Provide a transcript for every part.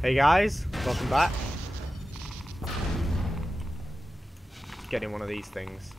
Hey guys, welcome back. Getting one of these things.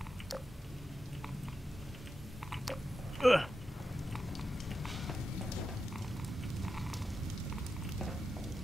Ugh.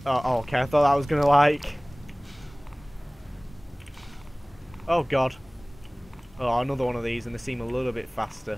Oh, oh, okay, I thought that was gonna like... Oh god. Oh, another one of these and they seem a little bit faster.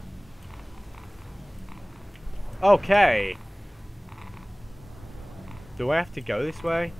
Okay. Do I have to go this way?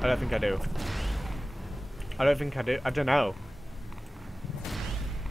I don't think I do. I don't think I do. I don't know.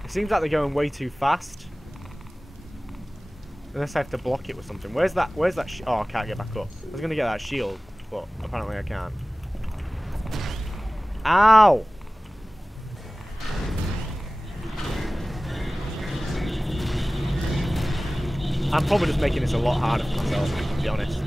It seems like they're going way too fast. Unless I have to block it with something. Where's that? Where's that? oh, I can't get back up. I was gonna get that shield, but apparently I can't. Ow! I'm probably just making this a lot harder for myself, to be honest.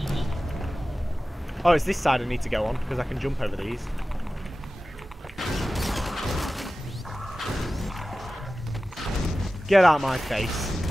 Oh, it's this side I need to go on, because I can jump over these. Get out my face.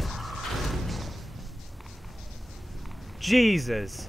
Jesus.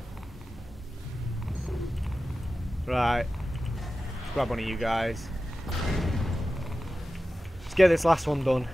Right. Grab one of you guys. Let's get this last one done.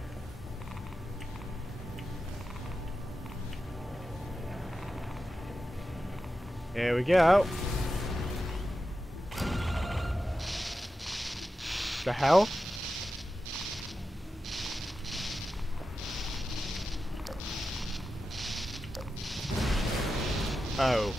Here we go. The hell? Oh.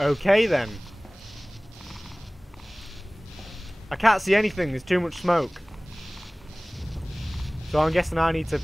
Okay then. I can't see anything, there's too much smoke. So I'm guessing I need to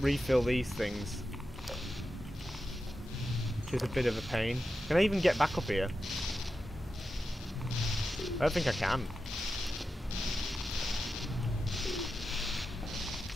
refill these things. Which is a bit of a pain. Can I even get back up here? I don't think I can.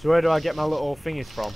So where do I get my little thingies from?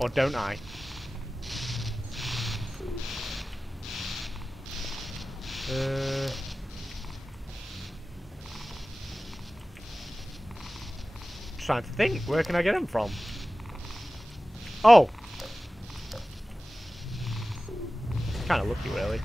Or don't I? Uh... Trying to think, where can I get them from? Oh! Kind of lucky, really.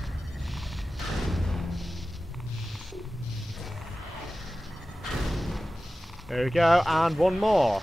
There we go, and one more.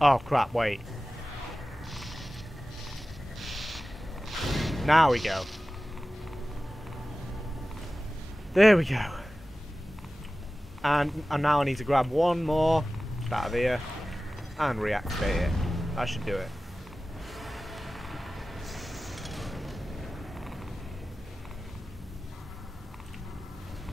Oh crap, wait. Now we go. There we go. And, and now I need to grab one more out of here and reactivate it. I should do it.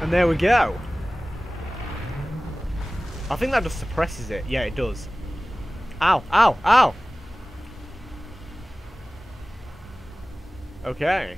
And there we go. I think that just suppresses it. Yeah, it does. Ow, ow, ow! Okay.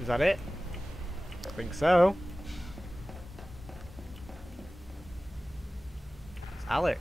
Is that it? I think so. It's Alyx.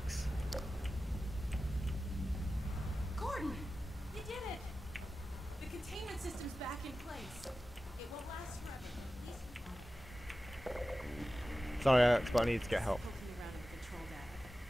Sorry, Alyx, but I need to get help.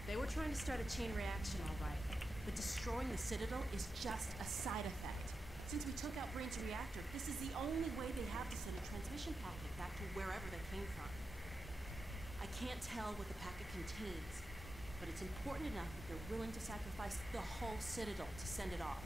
They were trying to start a chain reaction, all right. But destroying the Citadel is just a side effect. Since we took out Breen's reactor, this is the only way they have to send a transmission packet back to wherever they came from. I can't tell what the packet contains, but it's important enough that they're willing to sacrifice the whole Citadel to send it off.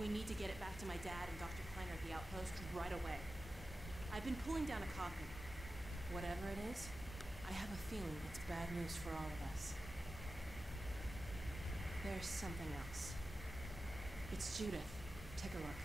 We need to get it back to my dad and Dr. Kleiner at the outpost right away. I've been pulling down a copy. Whatever it is, I have a feeling it's bad news for all of us. There's something else. It's Judith. Take a look.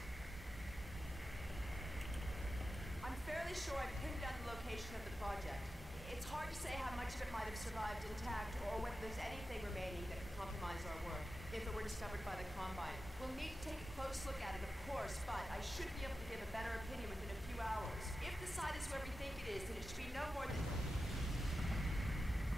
I'm fairly sure I've pinned down the location of the project. It's hard to say how much of it might have survived intact, or there's anything remaining that could compromise our work, if it were discovered by the Combine. We'll need to take a close look at it, of course, but I should be able to give a better opinion within a few hours. If the site is where we think it is, then it should be no more than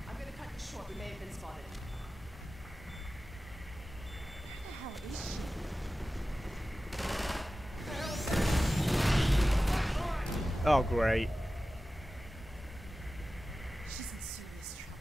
I'm gonna cut this short. We may have been spotted. Where the hell is she? Oh, great. She's in serious trouble.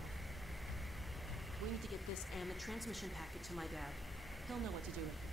We need to get this and the transmission packet to my dad. He'll know what to do with it.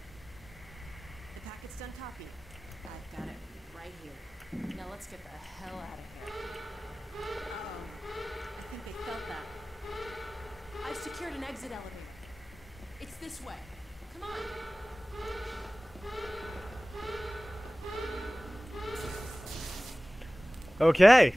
The packet's done copying. I've got it right here. Now let's get the hell out of here. Um, I think they felt that. I've secured an exit elevator. It's this way. Come on. Okay,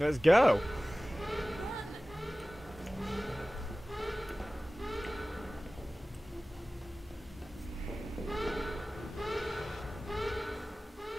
let's go.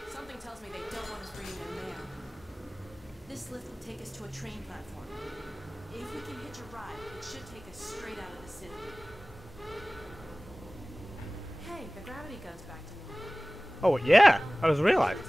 Something tells me they don't want us bringing their mail. This lift will take us to a train platform. If we can hitch a ride, it should take us straight out of the city. Hey, the gravity gun's back to normal. Oh, yeah, I was realised.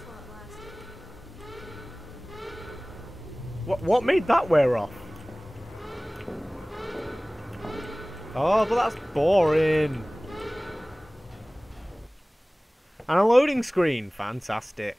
What, what made that wear off? Oh, but that's boring. And a loading screen. Fantastic.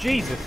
Jesus!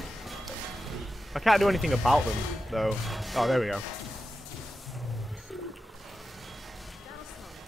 I can't do anything about them, though. Oh, there we go. That'll slow it.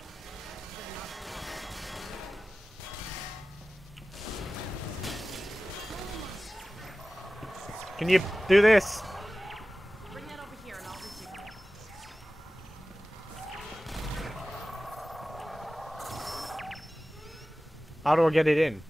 But not for long. Can you do this? Bring that over here and I'll rejig. How do I get it in?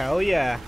Hell yeah.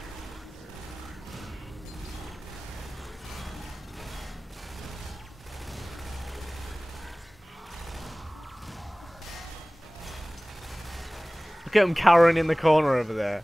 Look at him cowering in the corner over there.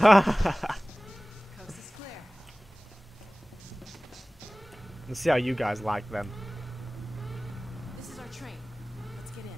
Coast is clear. Let's see how you guys like them. This is our train. Let's get in.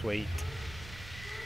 Sweet.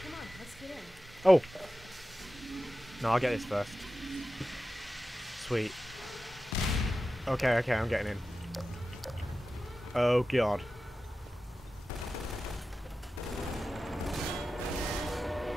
Come on, let's get in. Oh. No, I'll get this first. Sweet. Okay, okay, I'm getting in. Oh god.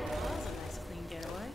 Well, that was a nice clean getaway.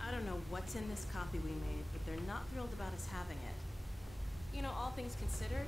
I don't know what's in this copy we made, but they're not thrilled about us having it. You know, all things considered,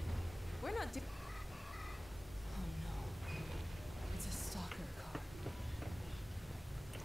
we're not do- Oh no. It's a stalker car.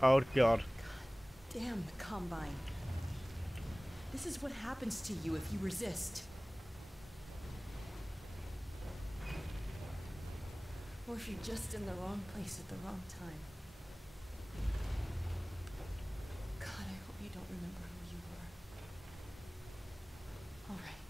Oh god. God Damn the Combine. This is what happens to you if you resist. Or if you're just in the wrong place at the wrong time. God, I hope you don't remember who you were. All right.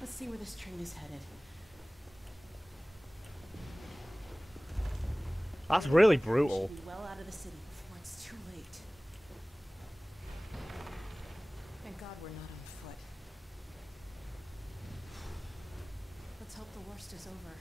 Let's see where this train is headed. That's really brutal. City before it's too late. Thank God we're not on foot. Let's hope the worst is over.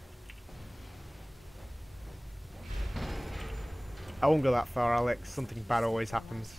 I won't go that far, Alyx. Something bad always happens.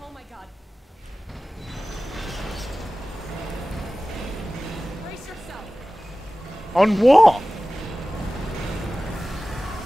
Oh my god. On what?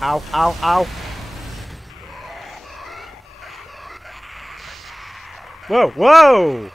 Ow, ow, ow. Whoa, whoa!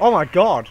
Oh my god.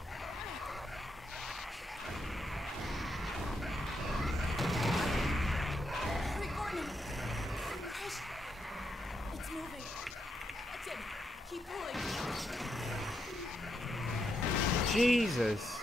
Jesus.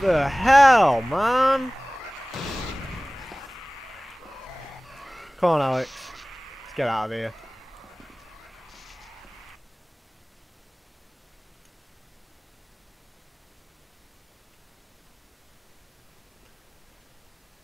The hell, man? Come on, Alyx. Let's get out of here.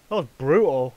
That was brutal.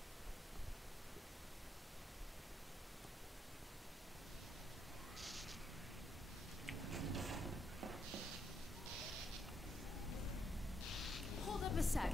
Hold up a sec.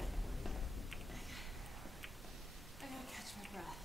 I gotta catch my breath.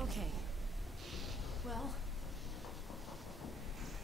Okay. Well,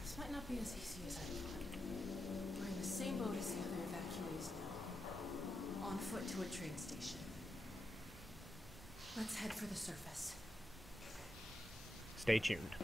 this might not be as easy as I thought. We're in the same boat as the other evacuees now. On foot to a train station. Let's head for the surface. Stay tuned.